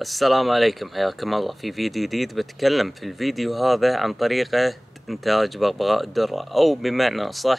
السلام عليكم حياكم الله. في فيديو جديد بتكلم في الفيديو هذا عن طريقة إنتاج بغبغاء الدرة أو بمعنى صح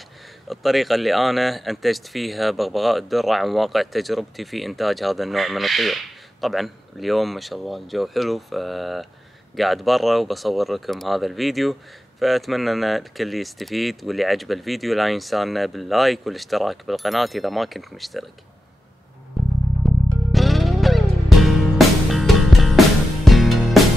الطريقة اللي أنا أنتجت فيها بغبغاء الدرة عن واقع تجربتي في إنتاج هذا النوع من الطيور. طبعا اليوم ما شاء الله الجو حلو فقاعد برا وبصور لكم هذا الفيديو. فأتمنى أن الكل يستفيد واللي عجبه الفيديو لا ينسانا باللايك والاشتراك بالقناة إذا ما كنت مشترك.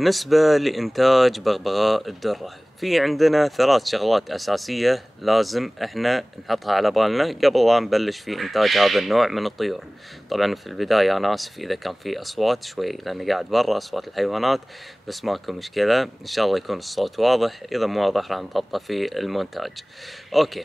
بالنسبة لإنتاج بغبغاء الدرة. في عندنا ثلاث شغلات أساسية لازم إحنا نحطها على بالنا قبل لا نبلش في إنتاج هذا النوع من الطيور. طبعا في البداية أنا آسف إذا كان في أصوات شوي لأني قاعد برا أصوات الحيوانات بس ماكو مشكلة. إن شاء الله يكون الصوت واضح. إذا مو واضح راح نضبطه في المونتاج. أوكي.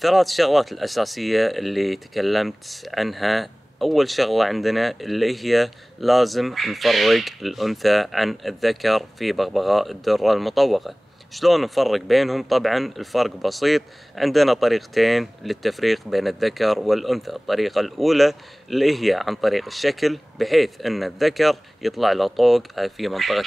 ثلاث شغلات الأساسية اللي تكلمت عنها أول شغلة عندنا اللي هي لازم نفرق الأنثى عن الذكر في بغبغاء الدرة المطوقة. شلون نفرق بينهم؟ طبعا الفرق بسيط. عندنا طريقتين للتفريق بين الذكر والأنثى. الطريقة الأولى اللي هي عن طريق الشكل بحيث أن الذكر يطلع له طوق في منطقة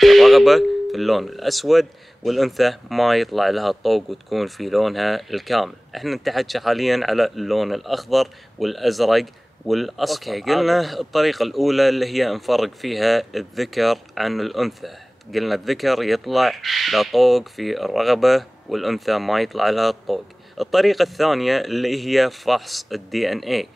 الرغبة في اللون الأسود والأنثى ما يطلع لها الطوق وتكون في لونها الكامل. إحنا نتحكى حاليا على اللون الأخضر والأزرق والاصفر okay قلنا الطريقة الأولى اللي هي نفرق فيها الذكر عن الأنثى. قلنا الذكر يطلع له طوق في الرقبة والأنثى ما يطلع لها الطوق الطريقة الثانية اللي هي فحص ال DNA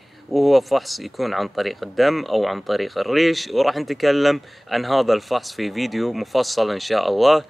وهو فحص يكون عن طريق الدم أو عن طريق الريش. وراح نتكلم عن هذا الفحص في فيديو مفصل إن شاء الله.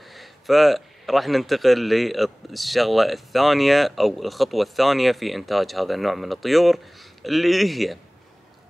فراح ننتقل للشغلة الثانية أو الخطوة الثانية في إنتاج هذا النوع من الطيور اللي هي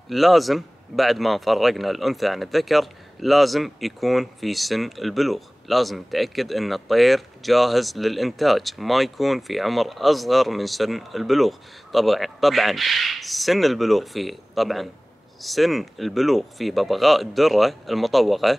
لازم بعد ما فرقنا الأنثى عن الذكر لازم يكون في سن البلوغ. لازم نتأكد أن الطير جاهز للإنتاج ما يكون في عمر أصغر من سن البلوغ. طبعا طبعا سن البلوغ في طبعا سن البلوغ في ببغاء الدرة المطوقة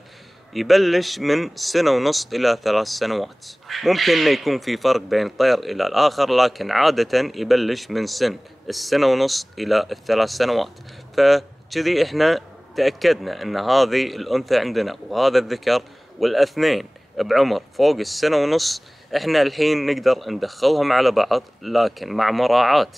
يبلش من سنة ونص إلى ثلاث سنوات. ممكن أنه يكون في فرق بين طير إلى الآخر لكن عادة يبلش من سن السنة ونص إلى الثلاث سنوات. فكذي إحنا تأكدنا أن هذه الأنثى عندنا وهذا الذكر والأثنين بعمر فوق السنة ونص إحنا الحين نقدر ندخلهم على بعض لكن مع مراعاة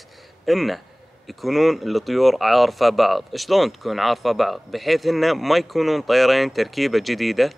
إنه يكونون الطيور عارفة بعض. شلون تكون عارفة بعض؟ بحيث انه ما يكونون طيرين تركيبة جديدة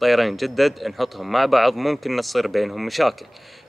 طيرين جدد نحطهم مع بعض ممكن تصير بينهم مشاكل.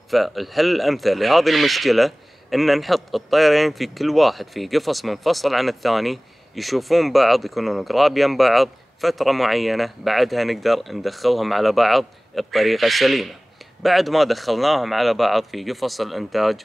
فالحل الامثل لهذه المشكلة إن نحط الطيرين في كل واحد في قفص منفصل عن الثاني؟ يشوفون بعض يكونون قراب يم بعض فترة معينة بعدها نقدر ندخلهم على بعض بطريقة سليمة. بعد ما دخلناهم على بعض في قفص الإنتاج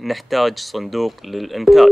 نحتاج صندوق للإنتاج.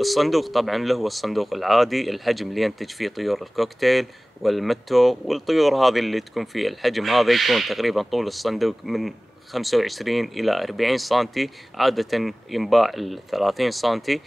الصندوق طبعا اللي هو الصندوق العادي الحجم اللي ينتج فيه طيور الكوكتيل والمتو والطيور هذه اللي تكون في الحجم هذا يكون تقريبا طول الصندوق من خمسة وعشرين إلى أربعين سنتي عادة ينباع الثلاثين سنتي.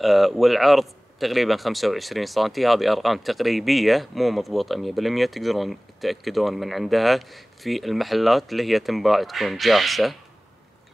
آه والعرض تقريبا خمسة وعشرين سنتي. هذه أرقام تقريبية مو مية بالمية. تقدرون تتأكدون من عندها في المحلات اللي هي تنباع تكون جاهزة.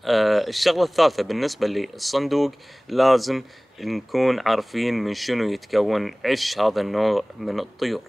آه الشغلة الثالثة بالنسبة للصندوق لازم نكون عارفين من شنو يتكون عش هذا النوع من الطيور.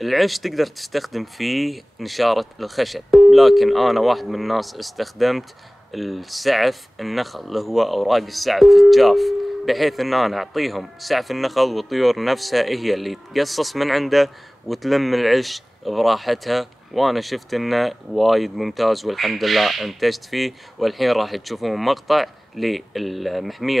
العش تقدر تستخدم فيه نشارة الخشب لكن أنا واحد من الناس استخدمت السعف النخل اللي هو أوراق السعف الجاف. بحيث إن أنا أعطيهم سعف النخل والطيور نفسها هي اللي تقصص من عنده وتلم العش براحتها. وأنا شفت إنه وايد ممتاز والحمد لله أنتجت فيه. والحين راح تشوفون مقطع للمحمية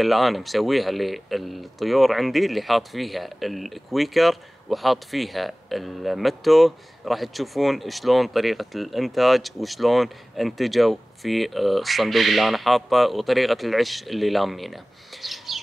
اللي أنا مسويها للطيور عندي اللي حاط فيها الكويكر وحاط فيها المتو. راح تشوفون شلون طريقة الإنتاج وشلون أنتجوا في الصندوق اللي أنا حاطه وطريقة العش اللي لامينه.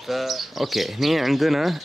ف... أوكي هني عندنا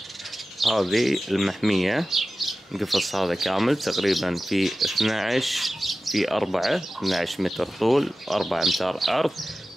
هذه المحمية. القفص هذا كامل تقريبا في 12 في 4 12 متر طول 4 امتار عرض.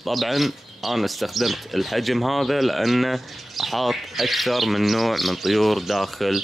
طبعا أنا استخدمت الحجم هذا لأنه حاط أكثر من نوع من طيور داخل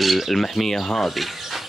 المحمية هذه.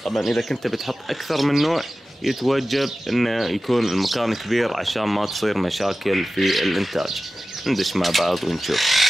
طبعا إذا كنت بتحط أكثر من نوع يتوجب إنه يكون المكان كبير عشان ما تصير مشاكل في الإنتاج. ندش مع بعض ونشوف.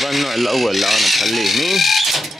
طبعا النوع الأول اللي أنا بخليه هني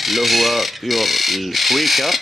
اللي هو طيور الكويكر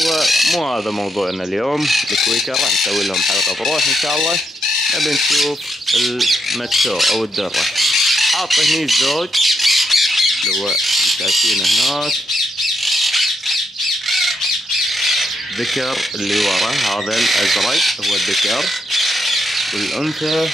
ومو هذا موضوعنا اليوم. الكويكر راح نسوي لهم حلقة بروح إن شاء الله. نبي نشوف المتشو أو الدرة. حاط هني الزوج اللي هو هناك. ذكر اللي ورا هذا الازرق هو الذكر والأنثى.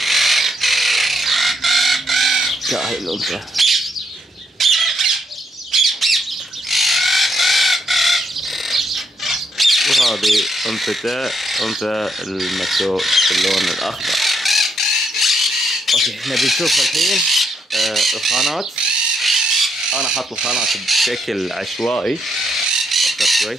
هاي الأنثى. وهذه أنثته أنثى المسو باللون الأخضر. أوكي نبي نشوف الحين آه الخانات. أنا حاط الخانات بشكل عشوائي. أكثر شوي.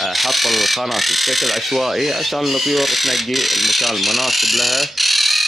أحط الخانات بشكل عشوائي عشان الطيور تنقي المكان المناسب لها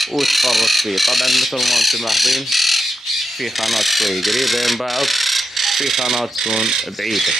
وتفرط فيه. طبعا مثل ما أنتم ملاحظين في خانات شوي قريبة من بعض في خانات تكون بعيدة.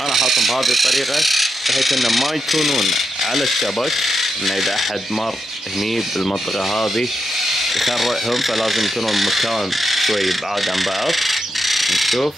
أنا حاطهم بهذه الطريقة بحيث انه ما يكونون على الشبك انه إذا أحد مر هني بالمنطقة هذه يخرعهم فلازم يكونون مكان شوي بعاد عن بعض. نشوف.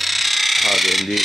هذه عندي.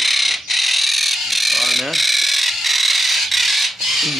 خانة طبعا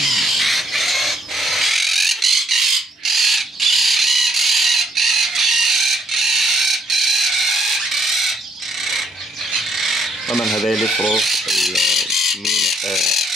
هذيلي حروف الميم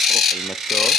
حروف المكتوب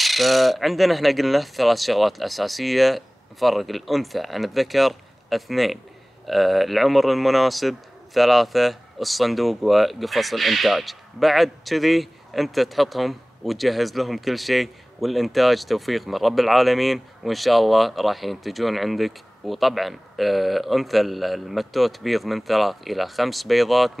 فعندنا إحنا قلنا ثلاث شغلات اساسية نفرق الأنثى عن الذكر. اثنين. آه العمر المناسب ثلاثة الصندوق وقفص الإنتاج. بعد كذي أنت تحطهم وتجهز لهم كل شيء والإنتاج توفيق من رب العالمين وإن شاء الله راح ينتجون عندك وطبعا آه أنثى المتوت تبيض من ثلاث إلى خمس بيضات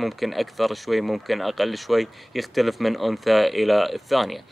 ممكن أكثر شوي ممكن أقل شوي يختلف من أنثى إلى الثانية.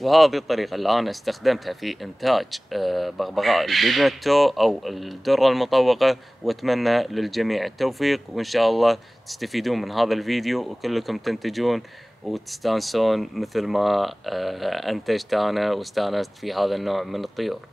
وهذه الطريقة اللي أنا استخدمتها في إنتاج آه بغبغاء البيبنتو أو الدرة المطوقة وأتمنى للجميع التوفيق وإن شاء الله تستفيدون من هذا الفيديو وكلكم تنتجون وتستانسون مثل ما آه، أنتجت أنا واستانست في هذا النوع من الطيور.